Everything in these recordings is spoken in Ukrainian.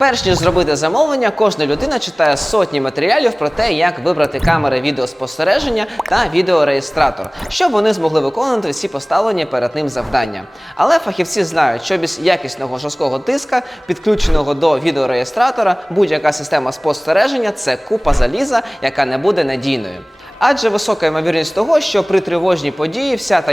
Перш ніж зробити замовлення, кожна людина читає сотні матеріалів про те, як вибрати камери відеоспостереження та відеореєстратор, щоб вони змогли виконувати всі поставлені перед ним завдання. Але фахівці знають, що без якісного жорсткого диска, підключеного до відеореєстратора, будь-яка система спостереження це купа заліза, яка не буде надійною. Адже висока ймовірність того, що при тривожній події вся та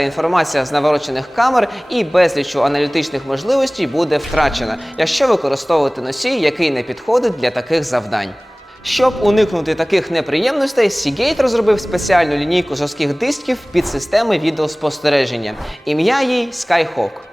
інформація з наворочених камер і безлічу аналітичних можливостей буде втрачена, якщо використовувати носій, який не підходить для таких завдань. Щоб уникнути таких неприємностей, Seagate розробив спеціальну лінійку жорстких дисків під системи відеоспостереження. Ім'я їй Skyhawk.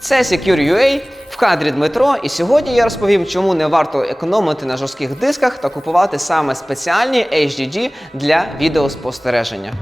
Це Secure.ua, в кадрі Дмитро, і сьогодні я розповім, чому не варто економити на жорстких дисках та купувати саме спеціальні HDD для відеоспостереження.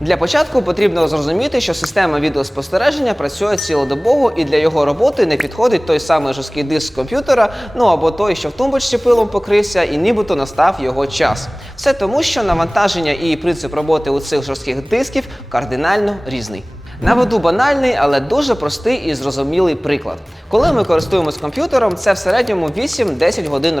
Для початку потрібно зрозуміти, що система відеоспостереження працює цілодобово і для його роботи не підходить той самий жорсткий диск комп'ютера, ну або той, що в тумбочці пилом покрився, і нібито настав його час. Все тому, що навантаження і принцип роботи у цих жорстких дисків кардинально різний. Наведу банальний, але дуже простий і зрозумілий приклад. Коли ми користуємось комп'ютером, це в середньому 8-10 годин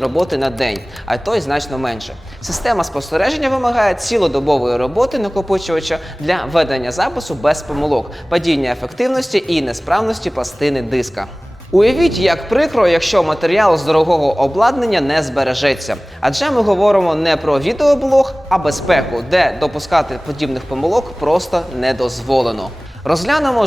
роботи на день, а то й значно менше. Система спостереження вимагає цілодобової роботи накопичувача для ведення запису без помилок, падіння ефективності і несправності пластини диска. Уявіть, як прикро, якщо матеріал з дорогого обладнання не збережеться. Адже ми говоримо не про відеоблог, а безпеку, де допускати подібних помилок просто не дозволено. Розглянемо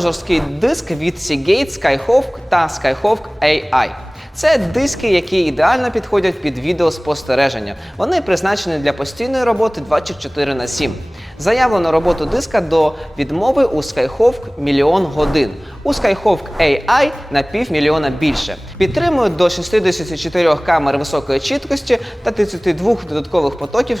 жорсткий диск від Seagate Skyhawk та Skyhawk AI. Це диски, які ідеально підходять під відеоспостереження. Вони призначені для постійної роботи 24 на 7. Заявлено роботу диска до відмови у Skyhawk мільйон годин. У Skyhawk AI на півмільйона більше. Підтримують до 64 камер високої чіткості та 32 додаткових потоків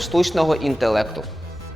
штучного інтелекту.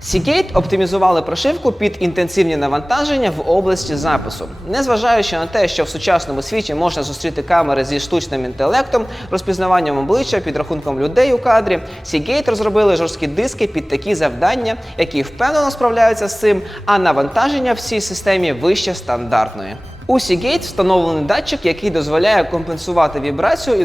Seagate оптимізували прошивку під інтенсивні навантаження в області запису. Незважаючи на те, що в сучасному світі можна зустріти камери зі штучним інтелектом, розпізнаванням обличчя, підрахунком людей у кадрі, Seagate розробили жорсткі диски під такі завдання, які впевнено справляються з цим, а навантаження в цій системі вище стандартної. У Seagate встановлений датчик, який дозволяє компенсувати вібрацію і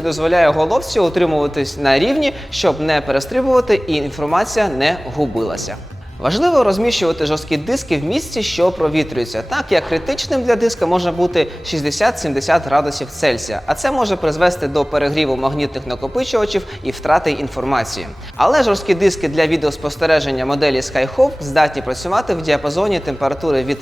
дозволяє головці утримуватись на рівні, щоб не перестрибувати і інформація не губилася. Важливо розміщувати жорсткі диски в місці, що провітрюється, так як критичним для диска може бути 60-70 градусів Цельсія, а це може призвести до перегріву магнітних накопичувачів і втрати інформації. Але жорсткі диски для відеоспостереження моделі Skyhawk здатні працювати в діапазоні температури від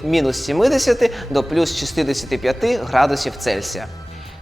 мінус 70 до плюс 65 градусів Цельсія.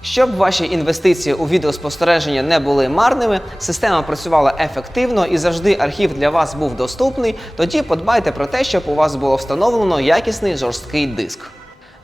Щоб ваші інвестиції у відеоспостереження не були марними, система працювала ефективно і завжди архів для вас був доступний, тоді подбайте про те, щоб у вас було встановлено якісний жорсткий диск.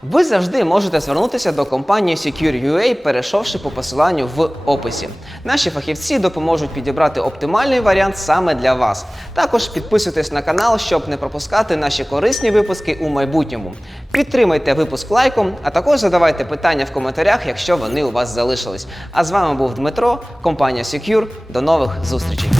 Ви завжди можете звернутися до компанії Secure.ua, перейшовши по посиланню в описі. Наші фахівці допоможуть підібрати оптимальний варіант саме для вас. Також підписуйтесь на канал, щоб не пропускати наші корисні випуски у майбутньому. Підтримайте випуск лайком, а також задавайте питання в коментарях, якщо вони у вас залишились. А з вами був Дмитро, компанія Secure. До нових зустрічей!